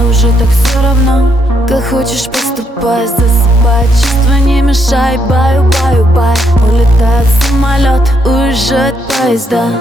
уже так все равно. Как хочешь поступай, засыпай. Чувства не мешай, баю, баю, бай. Улетает самолет, уезжает поезда.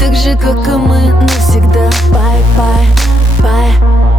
Так же, как и мы навсегда. Бай, бай, бай.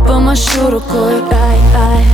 Помашу рукой, рай, ай,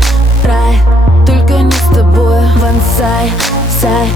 рай. Только не с тобой, вансай, сай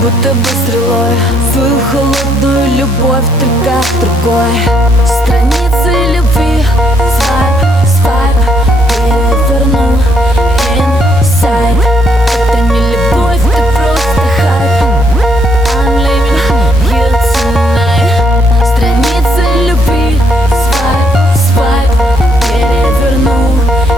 Будто бы стрелой. Свою холодную любовь только другой. Страницы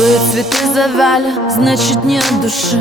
Твои цветы завяли, значит не от души.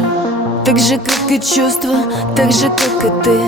Так же, как и чувства, так же, как и ты.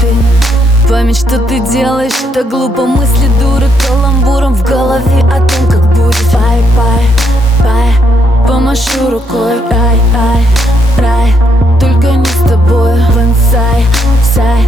Ты Память, что ты делаешь, так глупо. Мысли дуры каламбуром в голове О том, как будет. Бай, бай, бай Помашу рукой, рай, ай, рай Только не с тобой Вансай, сай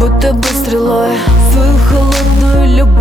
Будто бы стрелой. Свою холодную любовь